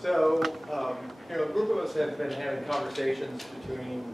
So, um, you know, a group of us have been having conversations between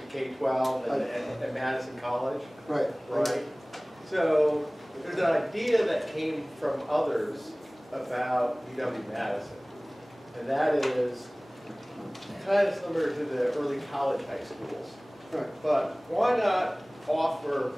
the K-12 and, and and Madison College, Right. right? So, there's an idea that came from others about UW-Madison. And that is kind of similar to the early college high schools. Right. But why not offer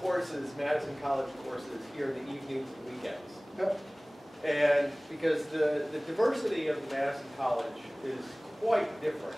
courses, Madison College courses here in the evenings and weekends? Yep. And because the, the diversity of Madison College is quite different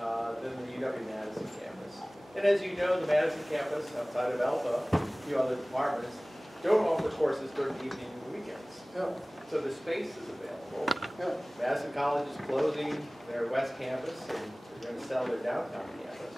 uh, than the UW-Madison campus. And as you know, the Madison campus, outside of Alpha, a few other departments, don't offer courses during the evening and weekends. Yeah, So the space is available. yeah. Madison College is closing their west campus and they're gonna sell their downtown campus.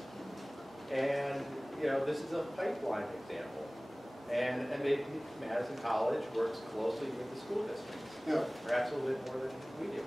And, you know, this is a pipeline example. And, and they, Madison College works closely with the school districts, Yeah, perhaps a little bit more than we do.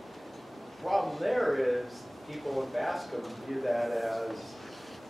The problem there is, people in Bascom view that as,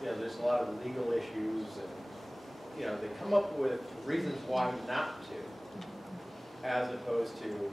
you know, there's a lot of legal issues and, you know, they come up with reasons why not to, as opposed to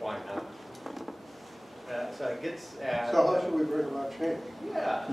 why not. Uh, so it gets at. so how should we bring about change? Yes,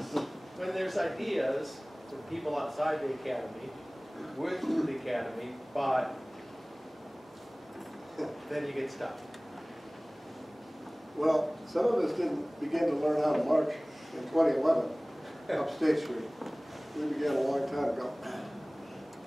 when there's ideas from people outside the academy, with the academy, but then you get stuck. Well, some of us didn't begin to learn how to march in 2011 up State Street. We began a long time ago.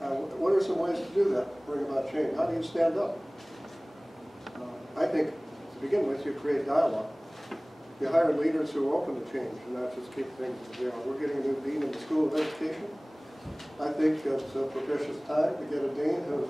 Uh, What are some ways to do that, bring about change? How do you stand up? Uh, I think, to begin with, you create dialogue. You hire leaders who are open to change and not just keep things as they are. We're getting a new dean in the School of Education. I think it's a propitious time to get a dean who's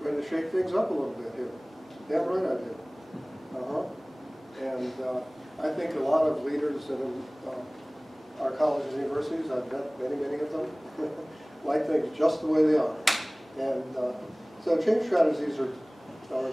ready to shake things up a little bit here. Damn right I do. Uh-huh. And uh, I think a lot of leaders in uh, our colleges and universities, I've met many, many of them, like things just the way they are. And uh, so change strategies are, are,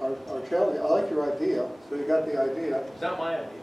are are challenging. I like your idea, so you got the idea. It's not my idea,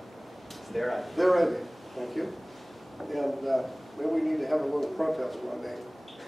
it's their idea. Their idea. thank you. And uh, maybe we need to have a little protest one day,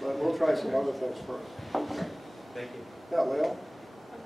but we'll try some other things first. Thank you. Yeah, Leo?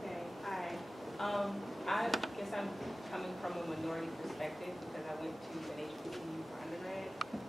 Okay, hi. Um, I guess I'm coming from a minority perspective because I went to an HBCU for undergrad.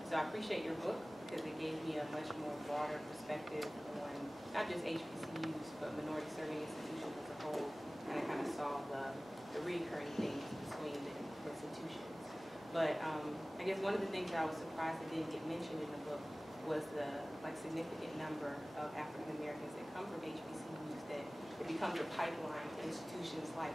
So I appreciate your book because it gave me a much more broader perspective on not just HBCUs, but minority serving institutions as a whole. And I kind of saw the, the recurring themes between the institutions. But, um, I guess one of the things that I was surprised that didn't get mentioned in the book was the, like, significant number of African Americans that come from HBCUs that it becomes a pipeline to institutions like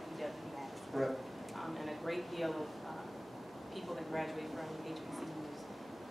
UW-Madison. Right. Um, and a great deal of, uh, people that graduate from HBCUs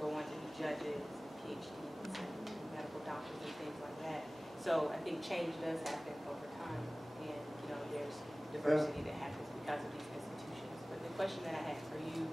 go on to be judges, PhDs, and medical doctors and things like that. So I think change does happen over time, and, you know, there's diversity that happens because of these institutions. But the question that I had for you,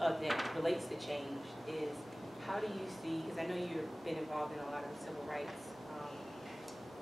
uh, that relates to change is, how do you see, because I know you've been involved in a lot of civil rights, um,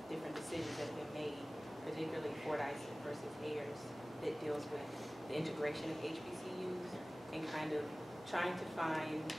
different decisions that have been made, particularly Fordice versus Ayers, that deals with the integration of HBCUs and kind of trying to find,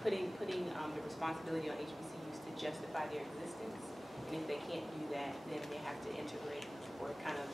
putting, putting um, the responsibility on HBCUs to justify their existence. And if they can't do that, then they have to integrate or kind of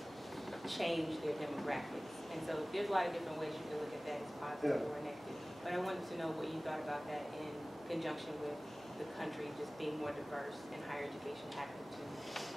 change their demographics. And so there's a lot of different ways you can look at that as positive or negative. But I wanted to know what you thought about that in conjunction with the country just being more diverse and higher education having to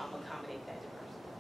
um, accommodate that diversity.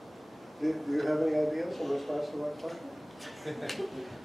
Do do you have any ideas in response to that question?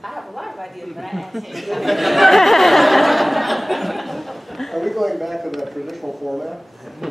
I have a lot of ideas, but I asked him. Are we going back to that traditional format?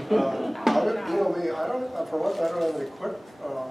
Uh, I don't, you know, me, I don't, for once, I don't have any quick uh,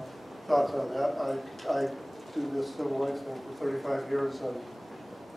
thoughts on that. I, I do this civil rights thing for thirty-five years, and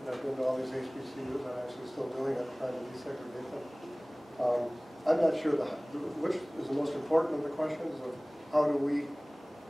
and I've been to all these HBCUs, and I'm actually still doing it, trying to desegregate them. Um, I'm not sure the, which is the most important of the questions of how do we,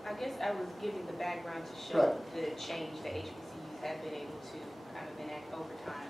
I guess I was giving the background to show Right. the change that HBCUs have been able to kind of enact over time,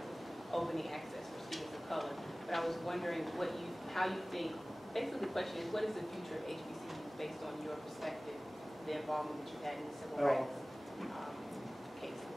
opening access for students of color. but I was wondering what you, how you think, basically the question is, what is the future of HBCUs based on your perspective, the involvement that you've had in the civil rights?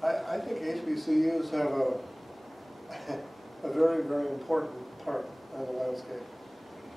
I, I think HBCUs have a, a very, very important part on the landscape.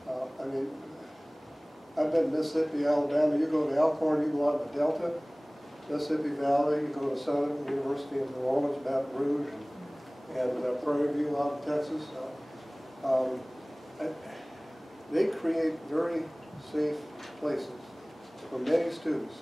Uh, I mean, I've been Mississippi, Alabama, you go to Alcorn, you go out in the Delta, Mississippi Valley, you go to Southern University in New Orleans, Baton Rouge, and, and uh, Prairie View out in Texas. Uh, um, I- They create very safe places for many students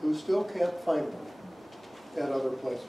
who still can't find them at other places.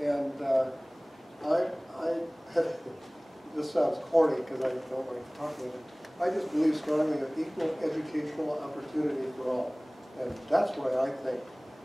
And uh, I, I, this sounds corny because I don't like talking, about it. I just believe strongly in equal educational opportunity for all. And that's why I think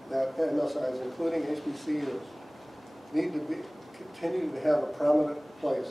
that MSIs, including HBCUs, need to be, continue to have a prominent place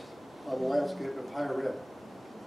on the landscape of higher ed.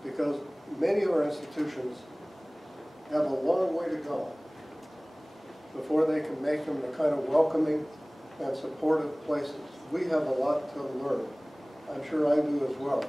Because many of our institutions have a long way to go before they can make them the kind of welcoming and supportive places. We have a lot to learn, I'm sure I do as well,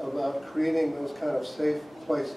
about creating those kind of safe places.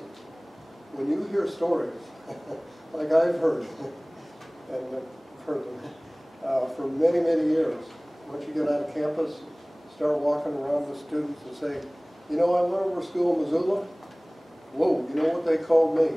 When you hear stories, like I've heard, and I've heard them uh, for many, many years, once you get out of campus, start walking around with students and say, you know, I went over to school in Missoula, whoa, you know what they called me?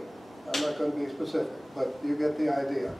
I'm not going to be specific, but you get the idea.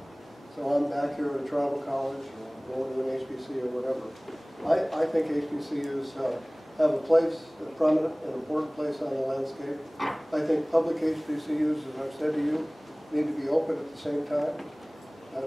So I'm back here at a tribal college, or going to an HBC or whatever. I, I think HBCUs uh, have a place, a prominent and important place on the landscape. I think public HBCUs, as I've said to you, need to be open at the same time. Uh,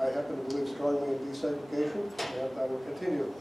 I happen to believe strongly in desegregation, and I will continue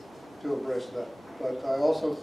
to embrace that. But I also,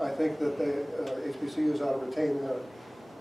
I think that they, uh, HBCUs ought to retain their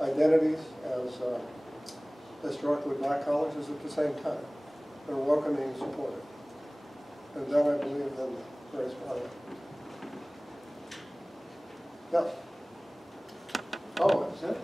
identities as uh, historically black colleges at the same time. They're welcoming and supportive. And then I believe in very strongly. Yeah. Oh, is that?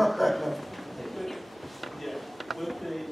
Yeah, with the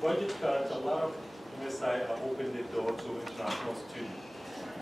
budget cuts, a lot of MSI have opened the door to international students.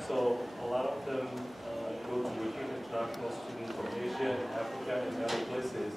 So a lot of them uh, go to recruit international students from Asia and Africa and other places.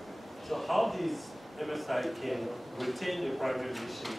So how these MSI can retain the primary mission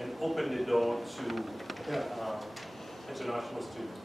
and open the door to uh, international students?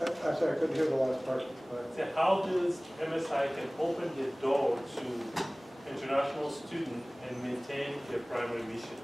I- I'm sorry, I couldn't hear the last part. but- So how does MSI can open the door to international students and maintain their primary mission?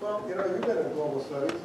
Well, you know, you've been in global studies.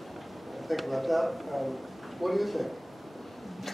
Think about that. Um, What do you think?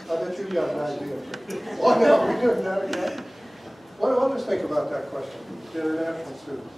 I bet you've got an idea. Oh, no, we doing that again? What do others think about that question, the international students?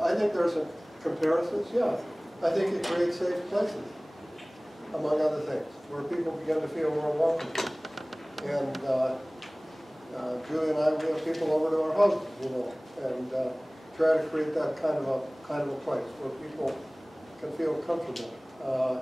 I- think there's some comparisons, yeah. I think it creates safe places, among other things, where people begin to feel more welcome. And uh, uh, Julie and I, we have people over to our houses, you know, and uh, try to create that kind of a, kind of a place where people can feel comfortable, uh,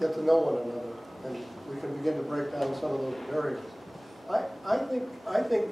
get to know one another, and we can begin to break down some of those barriers. I, I think, I think,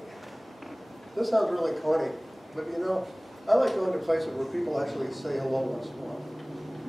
this sounds really corny, but you know, I like going to places where people actually say hello once in a while.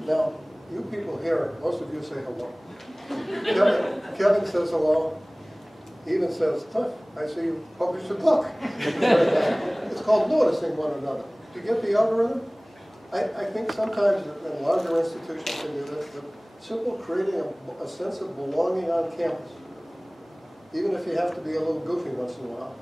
Now, you people here, most of you say hello. Kevin, Kevin says hello. He even says, Cliff, I see you published a book. It's called noticing one another. Do you get the algorithm? I, I think sometimes in larger institutions can do this, but simple creating a, a sense of belonging on campus, even if you have to be a little goofy once in a while,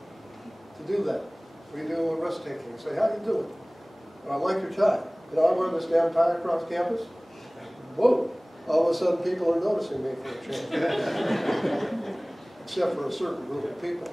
to do that. We do a risk taking, say, how you doing? "Well, I like your tie. You know, I wear this damn tie across campus. Whoa, all of a sudden people are noticing me for a change. Except for a certain group of people.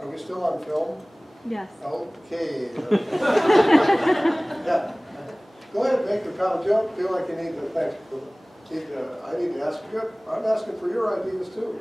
Are we still on film? Yes. Okay. Yeah. Go ahead, and make your comment. Don't feel like you need to, thanks. Need to- I need to ask you, I'm asking for your ideas too.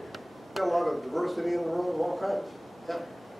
Got a lot of diversity in the room of all kinds. Yeah.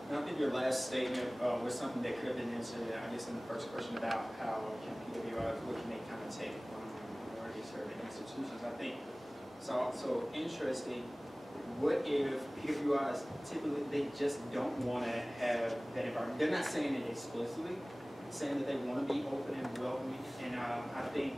And I think your last statement uh, was something that could have been answered, I guess, in the first question about how can PWIs, what can they kind of take from minority serving institutions. I think it's also interesting, what if PWIs typically, they just don't want to have that environment? They're not saying it explicitly, saying that they want to be open and welcoming. And uh, I think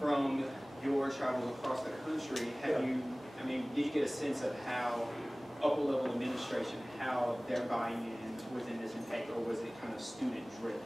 from your travels across the country, have you, I mean, did you get a sense of how upper level administration, how they're buying in within this impact, or was it kind of student driven?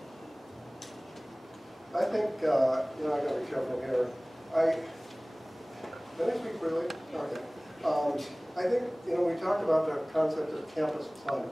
I think, uh, you know, I gotta be careful here. I, can I speak freely? Okay. Um, I think, you know, we talked about the concept of campus climate.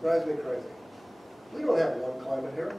Drives me crazy. We don't have one climate here.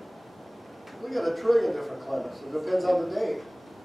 We got a trillion different climates. It depends on the day,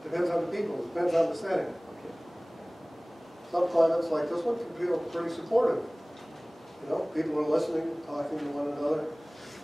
depends on the people, depends on the setting. Some climates like this one can feel pretty supportive. You know, people are listening, talking to one another.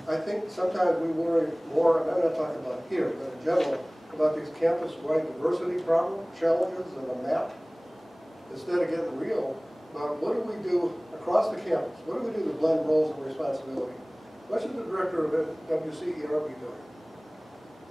I think sometimes we worry more, and I'm not talking about here, but in general, about these campus-wide diversity problem challenges, and a map, instead of getting real about what do we do across the campus? What do we do to blend roles and responsibility? What should the director of WCER be doing?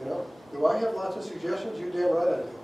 You know, do I have lots of suggestions? You damn right I do.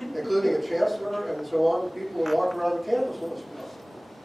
Including a chancellor and so on, people who walk around the campus once in a while.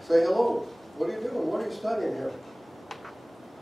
Say hello. What are you doing? What are you studying here?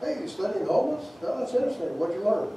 Hey, you studying homeless? No, that's interesting. What'd you learn?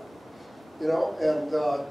You know, and uh,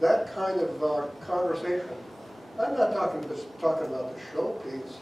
that kind of uh, conversation. I'm not talking just talking about the showpiece.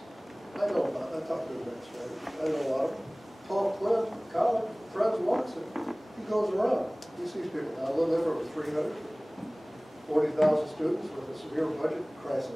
I know about. I talk to administrators. I know a lot of them. Paul Quinn, college, friends and he goes around. He sees people. I live there with 300, 40,000 students with a severe budget crisis.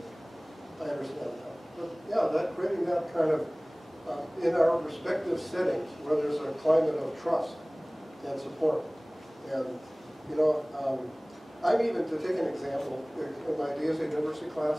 I understand that. But yeah, that creating that kind of, uh, in our respective settings where there's a climate of trust and support. And, you know, um, I'm even, to take an example, in my DSA University class,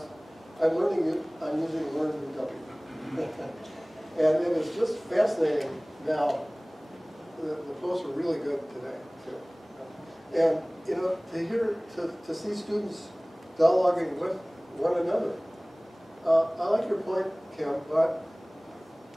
I'm learning, I'm using Learn. And it is just fascinating now, the, the posts are really good today. And, you know, to hear, to, to see students dialoguing with one another. Uh, I like your point, Kim, but,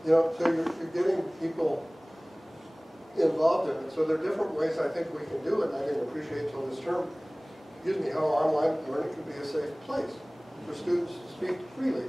you know, so you're, you're getting people involved in it. So there are different ways I think we can do it, I didn't appreciate till this term, excuse me, how online learning can be a safe place for students to speak freely.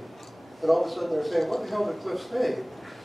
And all of a sudden they're saying, what the hell did Cliff say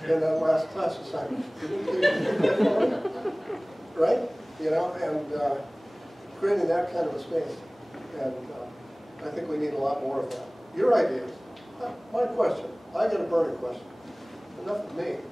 in that last class assignment? Right? You know, and uh, creating that kind of a space. And uh, I think we need a lot more of that. Your ideas. Uh, My question, I got a burning question. Enough of me.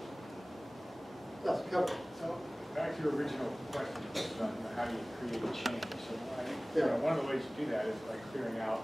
Yes, Kevin. So, back to your original question, on how do you create change? So I think, you Yeah. know, one of the ways to do that is by clearing out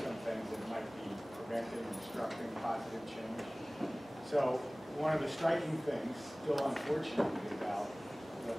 some things that might be preventing and obstructing positive change. So, one of the striking things, still unfortunately, about what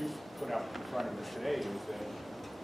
you've put up in front of us today is that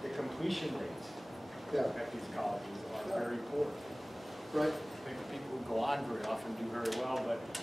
the completion rates Yeah, at these colleges are very poor. right. I think people who go on very often do very well, but the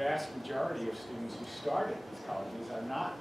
vast majority of students who start at these colleges are not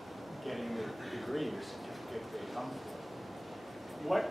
getting the degree or certificate they come for. What,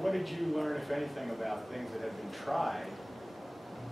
what did you learn, if anything, about things that have been tried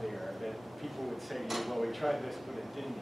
there that people would say to you, well, we tried this, but it didn't?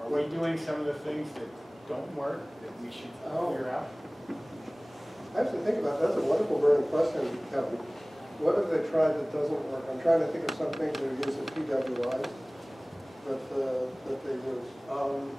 Are we doing some of the things that don't work that we should Oh. figure out? I have to think about, that's a wonderful burning question, Kevin. What have they tried that doesn't work? I'm trying to think of some things they're using PWIs that, uh, that they use. Um,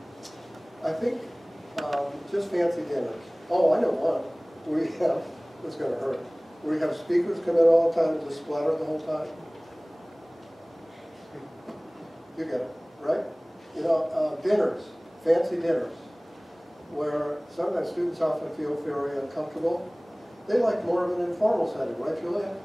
I think, um, just fancy dinners. Oh, I know one. We have, it's gonna hurt. We have speakers come in all the time and just splatter the whole time. You get it, right? You know, uh, dinners, fancy dinners, where sometimes students often feel very uncomfortable. They like more of an informal setting, right, Julia?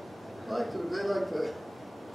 They like to, they like to,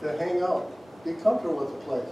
to hang out, be comfortable with the place.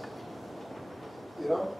You know?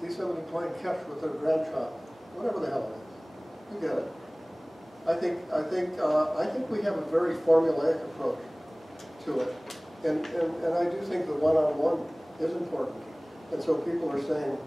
See somebody playing catch with their grandchild, whatever the hell it is. You get it. I think, I think, uh, I think we have a very formulaic approach to it. And, and, and I do think the one-on-one is important. And so people are saying,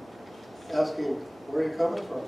asking, where are you coming from?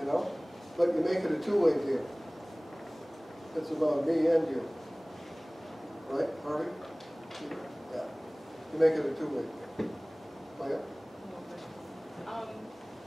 You know? But you make it a two-way deal. It's about me and you. Right, Harvey? Yeah. You make it a two-way deal. Maya? Um,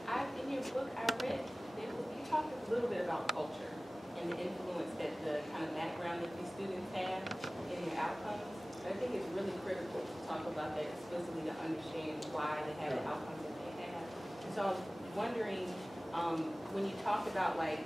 I, in your book, I read, that you talked a little bit about culture and the influence that the kind of background that these students have in their outcomes. I think it's really critical to talk about that explicitly to understand why they have the outcomes that they have. And so I was wondering, um, when you talk about like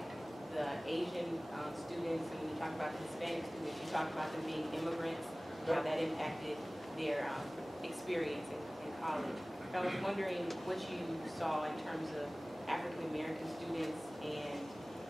the Asian um, students, and when you talk about the Hispanic students, you talk about them being immigrants, how that impacted their um, experience in in college. I was wondering what you saw in terms of African-American students and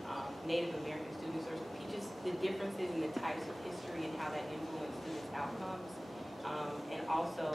um, Native American students, or just the differences in the types of history and how that influenced students' outcomes. Um, And also,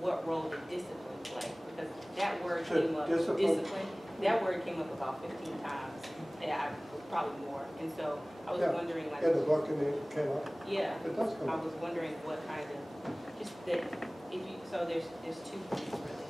what role did discipline play? Because that word Should came up, discipline- discipline, that word came up about fifteen times, yeah, I- probably more. And so I was Yeah. wondering like, In the book, and it came up, yeah, it does come I up. was wondering what kind of, just that, if you, so there's, there's two points really.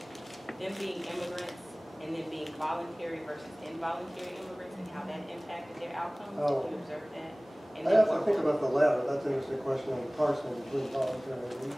Them being immigrants and then being voluntary versus involuntary immigrants and how that impacted their outcomes. Oh. Did you observe that? And I then have to what think about the latter, that's an interesting question on the parsing between voluntary and,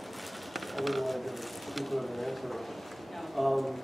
I wouldn't want to give an answer. Um,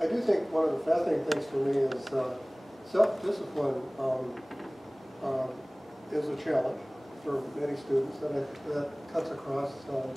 I do think one of the fascinating things for me is uh, self-discipline um, um, is a challenge for many students that that cuts across um,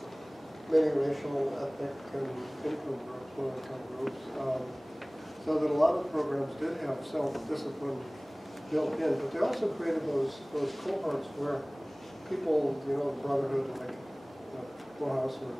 many racial, ethnic, and income groups, low-income groups. um, So that a lot of programs did have self-discipline built in, but they also created those, those cohorts where people, you know, brotherhood, like uh, Morehouse or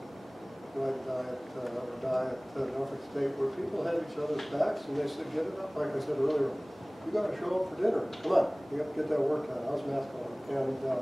Right Diet, uh, Diet, uh, Norfolk State, where people had each other's backs and they said, get it up, like I said earlier, you gotta show up for dinner, come on, you have to get that work done, how's math going? And, uh,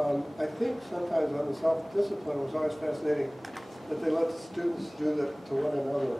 um, I think sometimes on the self-discipline was always fascinating, that they let the students do that to one another.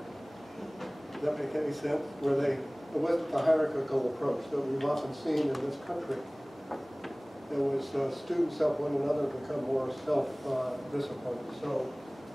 Does that make any sense? Where they, it wasn't the hierarchical approach that we've often seen in this country. It was uh, students help one another become more self-disciplined. So,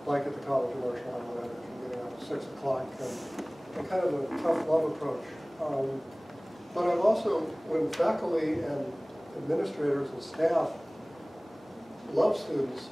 like at the College of Martial Management, getting up at six o'clock and, and kind of a tough love approach. Um, But I've also, when faculty and administrators and staff love students,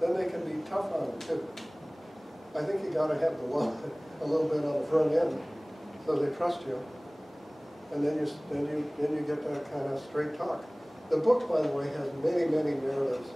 then they can be tough on them too. I think you gotta have the love a little bit on the front end, so they trust you. And then you, then you, then you get that kind of straight talk. The book, by the way, has many, many narratives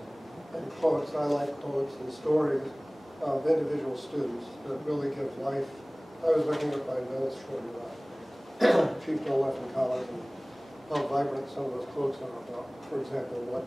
and quotes, I like quotes and stories of individual students that really give life. I was looking at my notes from uh, Chief Nolan from college and how vibrant some of those quotes are about, for example, what,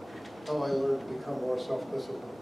how I learned to become more self-disciplined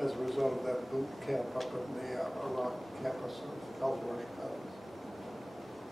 as a result of that boot camp up in the uh, Arrak campus of California College.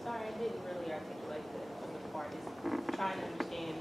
Sorry, I didn't really articulate the other part, is trying to understand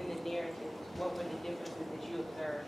in the narrative, what were the differences that you observed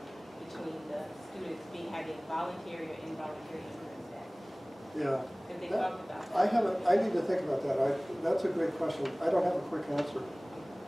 between the students being having voluntary or involuntary immigrant status? Yeah. Because they That- talked about I haven't, I need to think about that. I, that's a great question. I don't have a quick answer.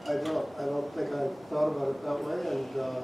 I don't, I don't think I thought about it that way and, uh,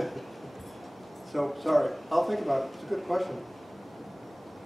um, so, sorry. I'll think about it. It's a good question.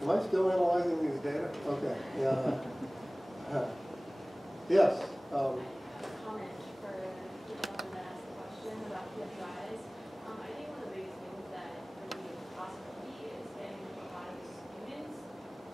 Am I still analyzing these data? Okay, yeah. Yes, um, comment for the gentleman that asked the question about PWIs. Um, I think one of the biggest things that could be a possibility is getting a lot of students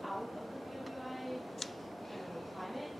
out of the PWI kind of climate.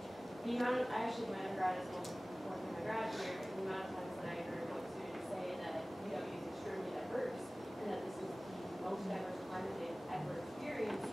The amount I actually went undergrad as well before my grad year, and the amount of times that I heard one student say that PW is extremely diverse, and that this is the most diverse climate they've ever experienced,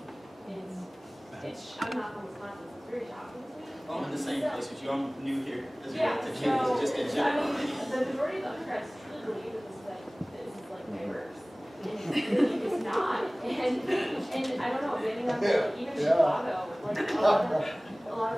is, it's, I'm not from Wisconsin, so it's very shocking to me. I'm in the same So- place with you, I'm new here as yeah, well, to so, just in I mean, the majority of the undergrads truly believe that this is like, this is like diverse. And really it's not, and, and I don't know, getting them to, like, even Yeah. Chicago, like,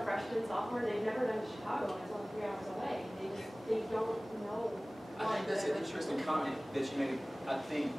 a lot of, a lot of freshmen, sophomore, they've never been to Chicago, and it's only three hours away, they just, they don't know. I think that's an interesting comment that you made. I think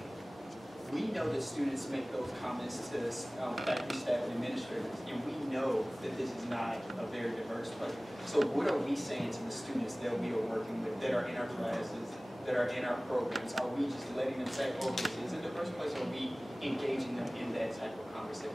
we know that students make those comments to um, faculty, staff, and administrators, and we know that this is not a very diverse place. So what are we saying to the students that we are working with, that are in our classes, that are in our programs? Are we just letting them say, oh, this is a diverse place, or are we engaging them in that type of conversation?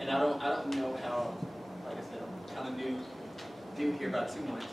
And I don't, I don't know how, like I said, kind of new, new here about two months,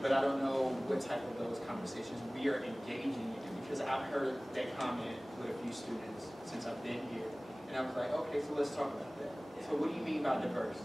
but I don't know what type of those conversations we are engaging in, because I've heard that comment with a few students since I've been here, and I was like, okay, so let's talk about that. So what do you mean by diverse?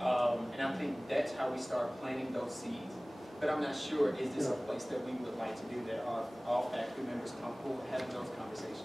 Um, and I think that's how we start planting those seeds. But I'm not sure, is this a place that we would like to do that? Are all faculty members comfortable having those conversations?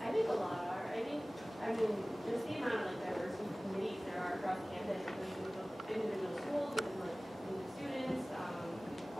I think a lot are, I think, I mean, just the amount of like diversity committees there are across campus, within individual individual schools, within like, within the students, um,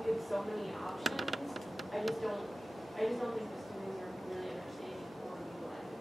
we have so many options, I just don't, I just don't think the students are really understanding or utilizing.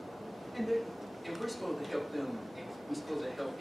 And and we're supposed to help them, we're supposed to help